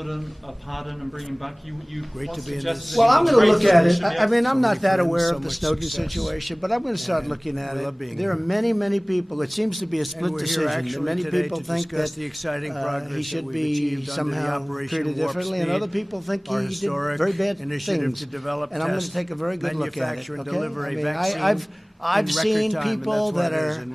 Snowden a pardon and bring him back? You, you Great to be in suggested this- that Well, he I'm was going to look at and it. should I I mean, I'm not that aware brings of the Snowden success. situation, but I'm going to start And looking at we love it. There are here. many, many people, it seems to be a split we're here decision. actually Many today people to think discuss that the exciting uh, progress he that should we've be achieved under the somehow Operation treated Warp differently, and Speed, other people think our he did historic very bad initiative things. to develop, And I'm going to take a very good look at it, manufacture, and okay? deliver I a mean, vaccine I- I've, I've seen time, people that are in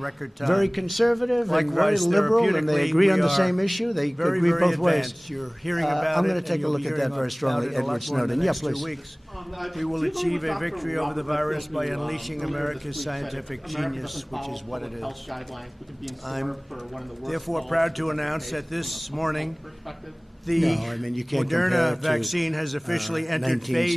record time. very conservative and very liberal, and they agree on the same issue. They very, agree very both ways. You're hearing Uh, about I'm gonna take a look at that very strongly, Edward lot more in Snowden. the Yeah, please. weeks. Um, We will do you believe achieve a victory over the virus by uh, unleashing America's this week said scientific genius, which is what it public health is. guidelines, which are being I'm served for one of the worst Therefore, proud to announce that this morning, health perspective. The No, I mean, you can't compare Moderna it to, vaccine has officially uh, entered phase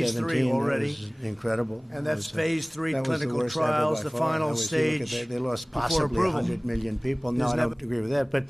1917. three That already. incredible. And That that's was, uh, phase three that was the clinical worst ever trials, by the far. final That was- you look at stage that, They lost before possibly approval. 100 million people. No, There's I never- don't agree with that. But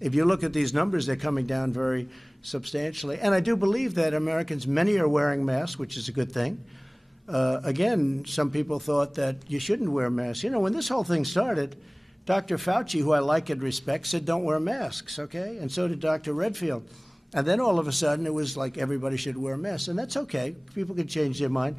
if you look at these numbers, they're coming down very substantially. And I do believe that Americans, many are wearing masks, which is a good thing. Uh, again, some people thought that you shouldn't wear masks. You know, when this whole thing started, Dr. Fauci, who I like and respect, said don't wear masks, okay? And so did Dr. Redfield. And then all of a sudden, it was like everybody should wear masks. And that's okay. People can change their mind.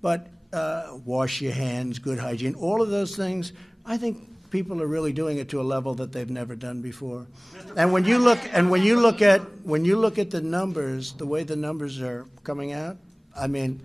But uh, wash your hands, good hygiene, all of those things, I think people are really doing it to a level that they've never done before. And when you look and when you look at when you look at the numbers, the way the numbers are coming out, I mean,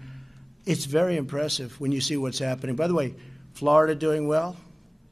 it's very impressive when you see what's happening. By the way, Florida doing well.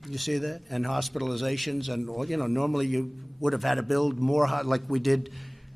You see that? And hospitalizations and you know, normally you would have had to build more like we did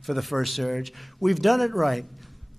for the first surge. We've done it right.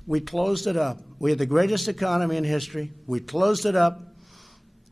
We closed it up. We had the greatest economy in history. We closed it up.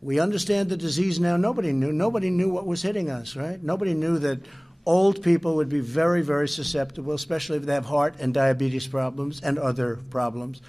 We understand the disease now. Nobody knew. Nobody knew what was hitting us, right? Nobody knew that old people would be very, very susceptible, especially if they have heart and diabetes problems and other problems.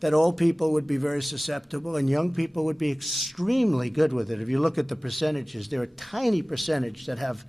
That old people would be very susceptible and young people would be extremely good with it. If you look at the percentages, there are a tiny percentage that have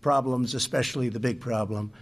problems, especially the big problem.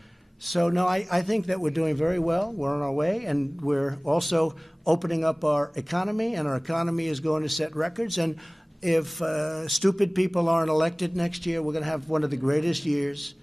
So, no, I, I think that we're doing very well. We're on our way, and we're also opening up our economy, and our economy is going to set records. And if uh, stupid people aren't elected next year, we're going to have one of the greatest years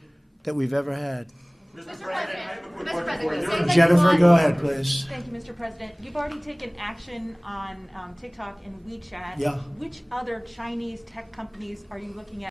that we've ever had. Mr. President, Mr. President, you say that you Jennifer, go ahead, please. Thank you, Mr. President. You've already taken action on um, TikTok and WeChat. Yeah. Which other Chinese tech companies are you looking at